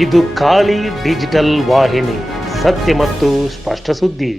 ಇದು ಖಾಲಿ ಡಿಜಿಟಲ್ ವಾಹಿನಿ, ಸತ್ಯ ಮತ್ತು ಸ್ಪಷ್ಟ ಸುದ್ದಿ.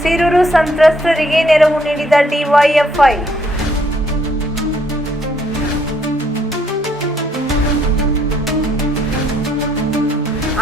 ಸಿರೂರು ಸಂತ್ರಸ್ತರಿಗೆ ನೆರವು ನೀಡಿದ ಡಿವೈಎಫ್ಐ.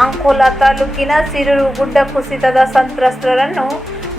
ಅಂಕೋಲಾ ತಾಲೂಕಿನ ಸಿರೂರು ಗುಡ್ಡ ಕುಸಿತದ ಸಂತ್ರಸ್ತರನ್ನು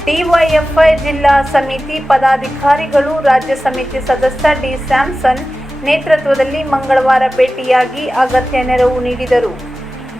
ಡಿವೈಎಫ್ಐ ಜಿಲ್ಲಾ ಸಮಿತಿ ಪದಾಧಿಕಾರಿಗಳು, ರಾಜ್ಯ ಸಮಿತಿ ಸದಸ್ಯ ಡಿ ಸ್ಯಾಮ್ಸನ್ ನೇತೃತ್ವದಲ್ಲಿ ಮಂಗಳವಾರ ಭೇಟಿಯಾಗಿ ಅಗತ್ಯ ನೆರವು ನೀಡಿದರು.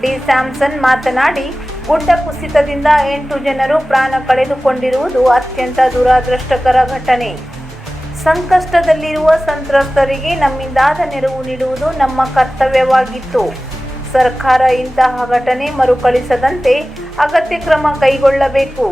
ಡಿ. ಸ್ಯಾಮ್ಸನ್ ಮಾತನಾಡಿ, ಗುಡ್ಡ ಕುಸಿತದಿಂದ ಎಂಟು ಜನರು ಪ್ರಾಣ ಕಳೆದುಕೊಂಡಿರುವುದು ಅತ್ಯಂತ ದುರಾದೃಷ್ಟಕರ ಘಟನೆ. ಸಂಕಷ್ಟದಲ್ಲಿರುವ ಸಂತ್ರಸ್ತರಿಗೆ ನಮ್ಮಿಂದಾದ ನೆರವು ನೀಡುವುದು ನಮ್ಮ ಕರ್ತವ್ಯವಾಗಿತ್ತು. ಸರ್ಕಾರ ಇಂತಹ ಘಟನೆ ಮರುಕಳಿಸದಂತೆ ಅಗತ್ಯ ಕ್ರಮ ಕೈಗೊಳ್ಳಬೇಕು.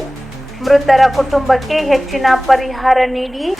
ಮೃತರ ಕುಟುಂಬಕ್ಕೆ ಹೆಚ್ಚಿನ ಪರಿಹಾರ ನೀಡಿ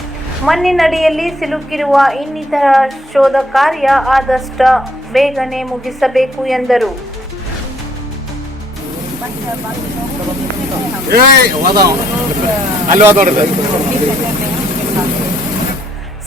ಮಣ್ಣಿನಡಿಯಲ್ಲಿ ಸಿಲುಕಿರುವ ಇನ್ನಿತರ ಶೋಧ ಕಾರ್ಯ ಆದಷ್ಟು ಬೇಗನೆ ಮುಗಿಸಬೇಕು ಎಂದರು.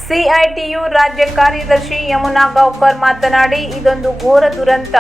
ಸಿಐಟಿಯು ರಾಜ್ಯ ಕಾರ್ಯದರ್ಶಿ ಯಮುನಾ ಗೌಕರ್ ಮಾತನಾಡಿ ಇದೊಂದು ಘೋರ ದುರಂತ.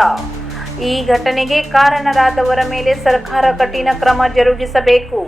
ಈ ಘಟನೆಗೆ ಕಾರಣರಾದವರ ಮೇಲೆ ಸರ್ಕಾರ ಕಠಿಣ ಕ್ರಮ ಜರುಗಿಸಬೇಕು.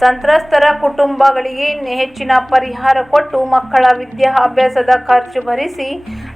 ಸಂತ್ರಸ್ತರ ಕುಟುಂಬಗಳಿಗೆ ಹೆಚ್ಚಿನ ಪರಿಹಾರ ಕೊಟ್ಟು ಮಕ್ಕಳ ವಿದ್ಯಾಭ್ಯಾಸದ ಖರ್ಚು ಭರಿಸಿ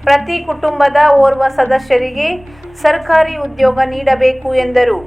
ಪ್ರತಿ ಕುಟುಂಬದ ಓರ್ವ ಸದಸ್ಯರಿಗೆ ಸರ್ಕಾರಿ ಉದ್ಯೋಗ ನೀಡಬೇಕು ಎಂದರು.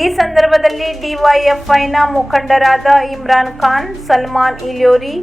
ಈ ಸಂದರ್ಭದಲ್ಲಿ ಡಿವೈಎಫ್ಐನ ಮುಖಂಡರಾದ ಇಮ್ರಾನ್ ಖಾನ್, ಸಲ್ಮಾನ್ ಇಲ್ಯೋರಿ,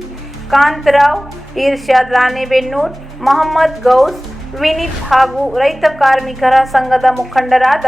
ಕಾಂತರಾವ್, ಇರ್ಷಾದ್ ರಾಣೆಬೆನ್ನೂರ್, ಮೊಹಮ್ಮದ್ ಗೌಸ್ ವಿನೀತ್ ಹಾಗೂ ರೈತ ಕಾರ್ಮಿಕರ ಸಂಘದ ಮುಖಂಡರಾದ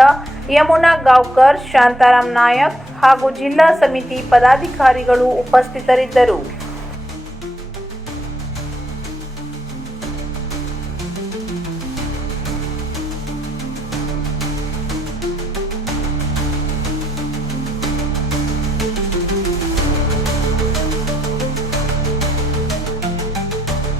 ಯಮುನಾ ಗಾವ್ಕರ್ ಶಾಂತಾರಾಮ್ ನಾಯಕ್ ಹಾಗೂ ಜಿಲ್ಲಾ ಸಮಿತಿ ಪದಾಧಿಕಾರಿಗಳು ಉಪಸ್ಥಿತರಿದ್ದರು.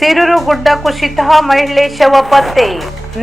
ಸಿರೂರು ಗುಡ್ಡ ಕುಸಿತ ಮಹಿಳೆ ಶವ ಪತ್ತೆ.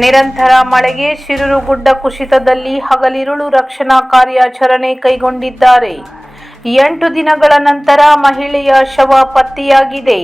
ನಿರಂತರ ಮಳೆಗೆ ಸಿರುರು ಗುಡ್ಡ ಕುಸಿತದಲ್ಲಿ ಹಗಲಿರುಳು ರಕ್ಷಣಾ ಕಾರ್ಯಾಚರಣೆ ಕೈಗೊಂಡಿದ್ದಾರೆ. ಎಂಟು ದಿನಗಳ ನಂತರ ಮಹಿಳೆಯ ಶವ ಪತ್ತೆಯಾಗಿದೆ.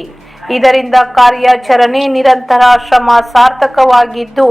ಇದರಿಂದ ಕಾರ್ಯಾಚರಣೆ ನಿರಂತರ ಶ್ರಮ ಸಾರ್ಥಕವಾಗಿದ್ದು,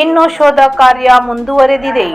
ಇನ್ನು ಶೋಧ ಕಾರ್ಯ ಮುಂದುವರೆದಿದೆ.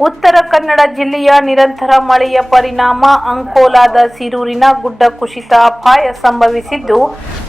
ಉತ್ತರ ಕನ್ನಡ ಜಿಲ್ಲೆಯ ನಿರಂತರ ಮಳೆಯ ಪರಿಣಾಮ ಅಂಕೋಲಾದ ಸಿರೂರಿನ ಗುಡ್ಡ ಕುಸಿತ ಅಪಾಯ ಸಂಭವಿಸಿದ್ದು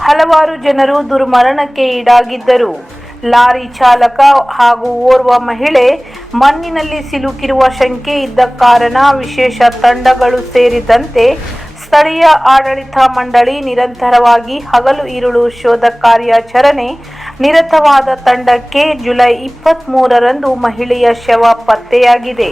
ಹಲವಾರು ಜನರು ದುರ್ಮರಣಕ್ಕೆ ಈಡಾಗಿದ್ದರು. ಲಾರಿ ಚಾಲಕ ಹಾಗೂ ಓರ್ವ ಮಹಿಳೆ ಮಣ್ಣಿನಲ್ಲಿ ಸಿಲುಕಿರುವ ಶಂಕೆ ಇದ್ದ ಕಾರಣ ವಿಶೇಷ ತಂಡಗಳು ಸೇರಿದಂತೆ ಸ್ಥಳೀಯ ಆಡಳಿತ ಮಂಡಳಿ ನಿರಂತರವಾಗಿ ಹಗಲು ಇರುಳು ಶೋಧ ಕಾರ್ಯಾಚರಣೆ ನಿರತವಾದ ತಂಡಕ್ಕೆ ಜುಲೈ ಇಪ್ಪತ್ತ್ ಮೂರರಂದು ಮಹಿಳೆಯ ಶವ ಪತ್ತೆಯಾಗಿದೆ.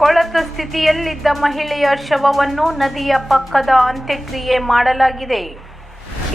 ಕೊಳತ ಸ್ಥಿತಿಯಲ್ಲಿದ್ದ ಮಹಿಳೆಯ ಶವವನ್ನು ನದಿಯ ಪಕ್ಕದ ಅಂತ್ಯಕ್ರಿಯೆ ಮಾಡಲಾಗಿದೆ.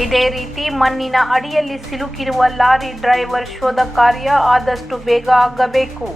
ಇದೇ ರೀತಿ ಮಣ್ಣಿನ ಅಡಿಯಲ್ಲಿ ಸಿಲುಕಿರುವ ಲಾರಿ ಡ್ರೈವರ್ ಶೋಧ ಕಾರ್ಯ ಆದಷ್ಟು ಬೇಗ ಆಗಬೇಕು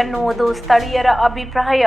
ಎನ್ನುವುದು ಸ್ಥಳೀಯರ ಅಭಿಪ್ರಾಯ.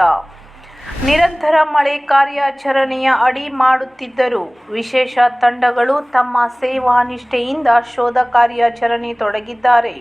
ನಿರಂತರ ಮಳೆ ಕಾರ್ಯಾಚರಣೆಯ ಅಡಿ ಮಾಡುತ್ತಿದ್ದರು ವಿಶೇಷ ತಂಡಗಳು ತಮ್ಮ ಸೇವಾ ನಿಷ್ಠೆಯಿಂದ ಶೋಧ ಕಾರ್ಯಾಚರಣೆ ತೊಡಗಿದ್ದಾರೆ.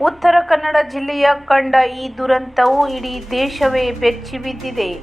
ಉತ್ತರ ಕನ್ನಡ ಜಿಲ್ಲೆಯ ಕಂಡ ಈ ದುರಂತವು ಇಡೀ ದೇಶವೇ ಬೆಚ್ಚಿ ಬಿದ್ದಿದೆ.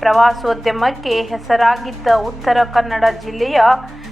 ಪ್ರವಾಸೋದ್ಯಮಕ್ಕೆ ಹೆಸರಾಗಿದ್ದ ಉತ್ತರ ಕನ್ನಡ ಜಿಲ್ಲೆಯ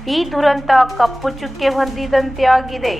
ಈ ದುರಂತ ಕಪ್ಪು ಚುಕ್ಕೆ ಹೊಂದಿದಂತೆ ಆಗಿದೆ.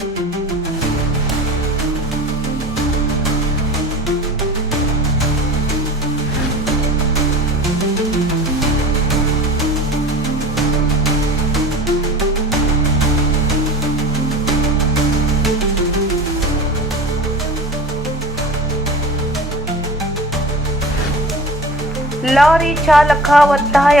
ಲಾರಿ ಚಾಲಕ ಒತ್ತಾಯ.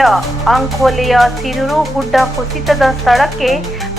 ಅಂಕೋಲೆಯ ಸಿರೂರು ಗುಡ್ಡ ಕುಸಿತದ ಸ್ಥಳಕ್ಕೆ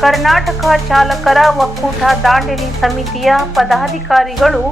ಕರ್ನಾಟಕ ಚಾಲಕರ ಒಕ್ಕೂಟ ದಾಂಡೇಲಿ ಸಮಿತಿಯ ಪದಾಧಿಕಾರಿಗಳು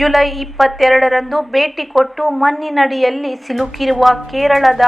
ಜುಲೈ ಇಪ್ಪತ್ತೆರಡರಂದು ಭೇಟಿ ಕೊಟ್ಟು ಮಣ್ಣಿನಡಿಯಲ್ಲಿ ಸಿಲುಕಿರುವ ಕೇರಳದ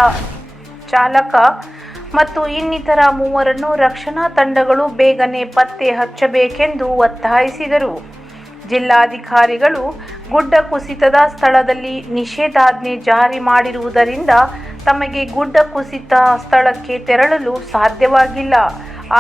ಚಾಲಕ ಮತ್ತು ಇನ್ನಿತರ ಮೂವರನ್ನು ರಕ್ಷಣಾ ತಂಡಗಳು ಬೇಗನೆ ಪತ್ತೆ ಹಚ್ಚಬೇಕೆಂದು ಒತ್ತಾಯಿಸಿದರು. ಜಿಲ್ಲಾಧಿಕಾರಿಗಳು ಗುಡ್ಡ ಕುಸಿತದ ಸ್ಥಳದಲ್ಲಿ ನಿಷೇಧಾಜ್ಞೆ ಜಾರಿ ಮಾಡಿರುವುದರಿಂದ ತಮಗೆ ಗುಡ್ಡ ಕುಸಿತ ಸ್ಥಳಕ್ಕೆ ತೆರಳಲು ಸಾಧ್ಯವಾಗಿಲ್ಲ.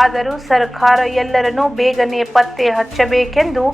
ಆದರೂ ಸರ್ಕಾರ ಎಲ್ಲರನ್ನೂ ಬೇಗನೆ ಪತ್ತೆ ಹಚ್ಚಬೇಕೆಂದು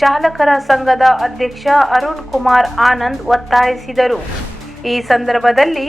ಚಾಲಕರ ಸಂಘದ ಅಧ್ಯಕ್ಷ ಅರುಣ್ ಕುಮಾರ್ ಆನಂದ್ ಒತ್ತಾಯಿಸಿದರು. ಈ ಸಂದರ್ಭದಲ್ಲಿ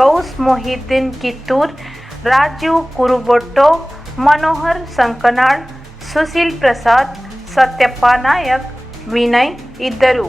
ಗೌಸ್ ಮೊಹಿದ್ದೀನ್ ಕಿತ್ತೂರ್, ರಾಜೀವ್ ಕುರುಬೊಟ್ಟೊ, ಮನೋಹರ್ ಸಂಕನಾಳ್, ಸುಶೀಲ್ ಪ್ರಸಾದ್, ಸತ್ಯಪ್ಪ ನಾಯಕ್ ವಿನಯ್ ಇದ್ದರು.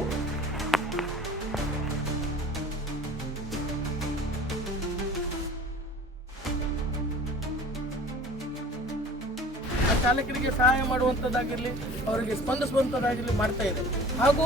ಚಾಲಕರಿಗೆ ಸಹಾಯ ಮಾಡುವಂಥದ್ದಾಗಿರಲಿ ಅವರಿಗೆ ಸ್ಪಂದಿಸುವಂಥದ್ದಾಗಿರಲಿ ಮಾಡ್ತಾ ಇದೆ. ಹಾಗೂ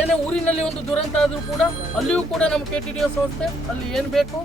ಏನೇ ಊರಿನಲ್ಲಿ ಒಂದು ದುರಂತ ಆದರೂ ಕೂಡ ಅಲ್ಲಿಯೂ ಕೂಡ ನಮ್ಮ ಕೆ ಟಿ ಡಿ ಒ ಸಂಸ್ಥೆ ಅಲ್ಲಿ ಏನು ಬೇಕು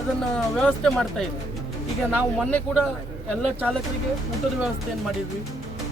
ಅದನ್ನು ವ್ಯವಸ್ಥೆ ಮಾಡ್ತಾ ಇದೆ. ಈಗ ನಾವು ಮೊನ್ನೆ ಕೂಡ ಎಲ್ಲ ಚಾಲಕರಿಗೆ ಊಟದ ವ್ಯವಸ್ಥೆಯನ್ನು ಮಾಡಿದ್ವಿ.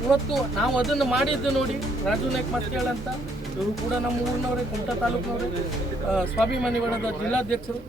ಇವತ್ತು ನಾವು ಅದನ್ನು ಮಾಡಿದ್ದು ನೋಡಿ. ರಾಜು ನಾಯ್ಕ ಮತ್ತೇಳ್ ಅಂತ ಇವರು ಕೂಡ ನಮ್ಮ ಊರಿನವರೇ, ಕುಮಟಾ ತಾಲೂಕಿನವರೇ ಸ್ವಾಭಿಮಾನಿ ಬಣದ ಜಿಲ್ಲಾಧ್ಯಕ್ಷರು.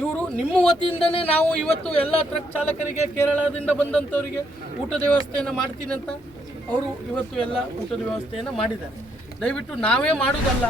ಇವರು ನಿಮ್ಮ ವತಿಯಿಂದನೇ ನಾವು ಇವತ್ತು ಎಲ್ಲ ಟ್ರಕ್ ಚಾಲಕರಿಗೆ, ಕೇರಳದಿಂದ ಬಂದಂಥವರಿಗೆ ಊಟದ ವ್ಯವಸ್ಥೆಯನ್ನು ಮಾಡ್ತೀನಿ ಅಂತ ಅವರು ಇವತ್ತು ಎಲ್ಲ ಊಟದ ವ್ಯವಸ್ಥೆಯನ್ನು ಮಾಡಿದ್ದಾರೆ. ದಯವಿಟ್ಟು ನಾವೇ ಮಾಡುವುದಲ್ಲ.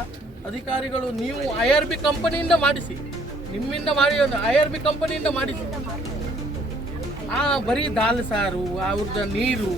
ಅಧಿಕಾರಿಗಳು ನೀವು ಐ ಆರ್ ಬಿ ಕಂಪನಿಯಿಂದ ಮಾಡಿಸಿ. ನಿಮ್ಮಿಂದ ಮಾಡಿ, ಐ ಆರ್ ಬಿ ಕಂಪನಿಯಿಂದ ಮಾಡಿಸಿ. ಆ ಬರೀ ದಾಲ್ ಸಾರು ಅವ್ರದ್ದು ನೀರು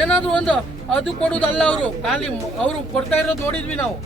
ಏನಾದ್ರು ಒಂದು ಅದು ಕೊಡುದಲ್ಲ ಅವರು. ಖಾಲಿ ಅವರು ಕೊಡ್ತಾ ಇರೋದು ನೋಡಿದ್ವಿ ನಾವು.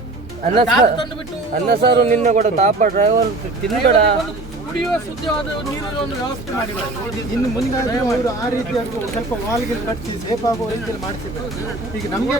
ಅನ್ನ ತಂದ್ಬಿಟ್ಟು ತಂದುಬಿಟ್ಟು ಅನ್ನ ಸಾರು ನಿನ್ನೆ ಕೂಡ ತಾಪ ಡ್ರೈವರ್ ತಿನ್ಬೇಡ. ಕುಡಿಯುವ ಶುದ್ಧವಾದ ನೀರಿನ ಒಂದು ವ್ಯವಸ್ಥೆ ಮಾಡಿದ್ದಾರೆ ಇನ್ನು ಮುಂದೆ ಅವರು ಆ ರೀತಿ ಸ್ವಲ್ಪ ವಾಲ್ಗೆ ಕಟ್ಟಿ ಸೇಫ್ ಆಗುವ ರೀತಿಯಲ್ಲಿ ಮಾಡಿಸಿದ್ರು ಈಗ ನಮಗೆ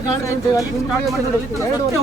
ಅಲ್ಲಿ ನೋಡಿ, ಎರಡು ವರ್ಷ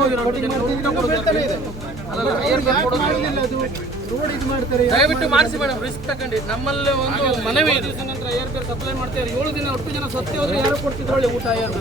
ಮಾಡ್ತೀವಿ, ದಯವಿಟ್ಟು ಮಾಡಿಸಿ ಮೇಡಮ್ ರಿಸ್ಕ್ ತಗೊಂಡು. ನಮ್ಮಲ್ಲಿ ಒಂದು ಮನವಿ ಇದೆ. ನಂತರ ಏರ್ ಸಪ್ಲೈ ಮಾಡ್ತಾರೆ ಏಳು ದಿನ ಒಟ್ಟು ಜನ ಸತ್ಯ ಹೋದ್ರೆ ಯಾರು ಕೊಡ್ತಿದ್ರು ಊಟ ಏರ್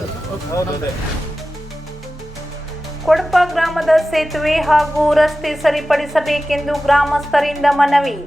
ಕೊಡಪ ಗ್ರಾಮದ ಸೇತುವೆ ಹಾಗೂ ರಸ್ತೆ ಸರಿಪಡಿಸಬೇಕೆಂದು ಗ್ರಾಮಸ್ಥರಿಂದ ಮನವಿ.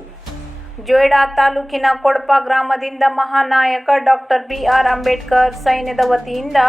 ಜೋಯ್ಡಾ ತಾಲೂಕಿನ ಕೊಡಪ ಗ್ರಾಮದಿಂದ ಮಹಾನಾಯಕ ಡಾಕ್ಟರ್ ಬಿ ಆರ್ ಅಂಬೇಡ್ಕರ್ ಸೈನ್ಯದ ವತಿಯಿಂದ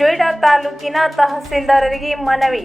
ಜೋಯ್ಡಾ ತಾಲೂಕಿನ ತಹಸೀಲ್ದಾರರಿಗೆ ಮನವಿ.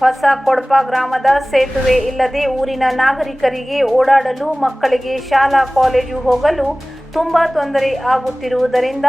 ಹೊಸ ಕೊಡಪ ಗ್ರಾಮದ ಸೇತುವೆ ಇಲ್ಲದೆ ಊರಿನ ನಾಗರಿಕರಿಗೆ ಓಡಾಡಲು ಮಕ್ಕಳಿಗೆ ಶಾಲಾ ಕಾಲೇಜು ಹೋಗಲು ತುಂಬ ತೊಂದರೆ ಆಗುತ್ತಿರುವುದರಿಂದ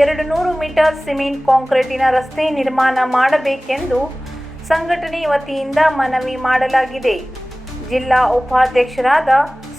ಎರಡು ನೂರು ಮೀಟರ್ ಸಿಮೆಂಟ್ ಕಾಂಕ್ರೀಟಿನ ರಸ್ತೆ ನಿರ್ಮಾಣ ಮಾಡಬೇಕೆಂದು ಸಂಘಟನೆ ವತಿಯಿಂದ ಮನವಿ ಮಾಡಲಾಗಿದೆ. ಜಿಲ್ಲಾ ಉಪಾಧ್ಯಕ್ಷರಾದ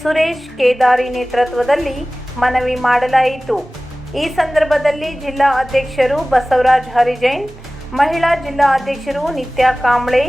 ಸುರೇಶ್ ಕೇದಾರಿ ನೇತೃತ್ವದಲ್ಲಿ ಮನವಿ ಮಾಡಲಾಯಿತು. ಈ ಸಂದರ್ಭದಲ್ಲಿ ಜಿಲ್ಲಾ ಅಧ್ಯಕ್ಷರು ಬಸವರಾಜ್ ಹರಿಜೈನ್ ಮಹಿಳಾ ಜಿಲ್ಲಾ ಅಧ್ಯಕ್ಷರು ನಿತ್ಯ ಕಾಂಬ್ಳೆ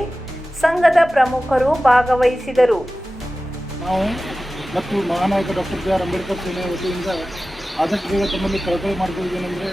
ಸಂಘದ ಪ್ರಮುಖರು ಭಾಗವಹಿಸಿದರು. ನಾವು ಮತ್ತು ಮಹಾನಾಯಕ ಡಾಕ್ಟರ್ ಬಿ ಆರ್ ಅಂಬೇಡ್ಕರ್ ಸೇನೆಯ ವತಿಯಿಂದ ಆದಷ್ಟು ಬೇಗ ತಮ್ಮಲ್ಲಿ ಕಳಕಳಿ ಮಾಡ್ಕೊಳ್ಳೋದೇನೆಂದರೆ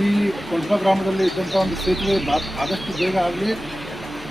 ಈ ಕೊಂಡ್ಪ ಗ್ರಾಮದಲ್ಲಿ ಇದ್ದಂಥ ಒಂದು ಸೇತುವೆ ಆದಷ್ಟು ಬೇಗ ಆಗಲಿ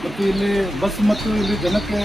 ಮತ್ತು ಇಲ್ಲಿ ಬಸ್ ಮತ್ತು ಇಲ್ಲಿ ಜನಕ್ಕೆ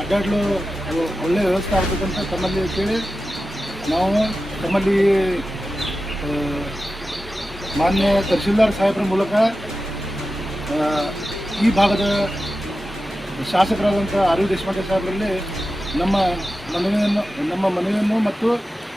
ಅಡ್ಡಾಡಲು ಒಳ್ಳೆಯ ವ್ಯವಸ್ಥೆ ಆಗಬೇಕಂತ ತಮ್ಮಲ್ಲಿ ಕೇಳಿ ನಾವು ತಮ್ಮಲ್ಲಿ ಮಾನ್ಯ ತಹಶೀಲ್ದಾರ್ ಸಾಹೇಬ್ರ ಮೂಲಕ ಈ ಭಾಗದ ಶಾಸಕರಾದಂಥ ಆರ್ ವಿ ದೇಶಪಾಂಡೆ ಸಾಹೇಬರಲ್ಲಿ ನಮ್ಮ ಮನವಿಯನ್ನು ನಮ್ಮ ಮನವಿಯನ್ನು ಮತ್ತು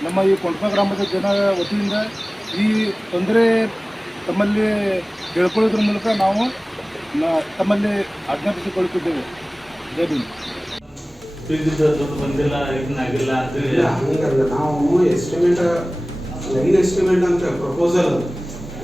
ನಮ್ಮ ಈ ಕೊಂಡ್ಪ ಗ್ರಾಮದ ಜನ ವತಿಯಿಂದ ಈ ತೊಂದರೆ ತಮ್ಮಲ್ಲಿ ಹೇಳ್ಕೊಳ್ಳೋದ್ರ ಮೂಲಕ ನಾವು ತಮ್ಮಲ್ಲಿ ಆಜ್ಞಾಪಿಸಿಕೊಳ್ಳುತ್ತಿದ್ದೇವೆ. ಜೈ ಭೀಮ್. ತಿಳಿದಿದ್ದ ದುಡ್ಡು ಬಂದಿಲ್ಲ ಇದನ್ನಾಗಿಲ್ಲ ಅಂತ ಹೇಳಿ. ಹಂಗಲ್ಲ. ನಾವು ಎಸ್ಟಿಮೇಟ್ ಲೈನ್ ಎಸ್ಟಿಮೇಟ್ ಅಂತ ಪ್ರಪೋಸಲ್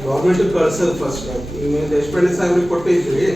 ಗೌರ್ಮೆಂಟ್ ಕಳ್ಸೋದು ಫಸ್ಟ್ ಈಗ ದೇಶಪಾಂಡೆ ಸಾಹೇಬ್ರಿಗೆ ಕೊಟ್ಟಿದ್ವಿ.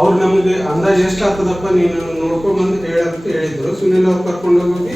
ಅವ್ರು ನಮಗೆ ಅಂದಾಜ್ ಎಷ್ಟು ಆಗ್ತದಪ್ಪ ನೀನು ನೋಡ್ಕೊಂಬಂದು ಹೇಳಂತ ಹೇಳಿದ್ರು. ಸುನಿಲ್ ಅವ್ರು ಕರ್ಕೊಂಡು ಹೋಗಿ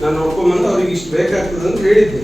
ನಾನು ನೋಡ್ಕೊಂಬಂದು ಅವ್ರಿಗೆ ಇಷ್ಟು ಬೇಕಾಗ್ತದೆ ಅಂತ ಹೇಳಿದ್ದೆ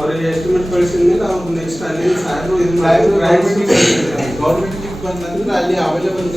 ಅವ್ರಿಗೆ ಎಸ್ಟಿಮೇಟ್ ಕಳಿಸಿದ ಮೇಲೆ ಅವ್ರು ನೆಕ್ಸ್ಟ್ ಅಲ್ಲಿ ಸಾಹೇಬ್ರು ಇದು ಗೌರ್ಮೆಂಟ್ ಬಂದಂದ್ರೆ ಅಲ್ಲಿ ಅವೈಲೇಬಲ್